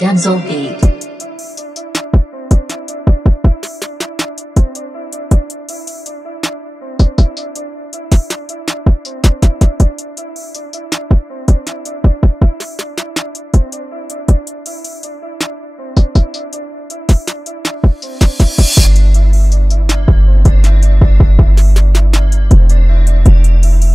Denzel Beat.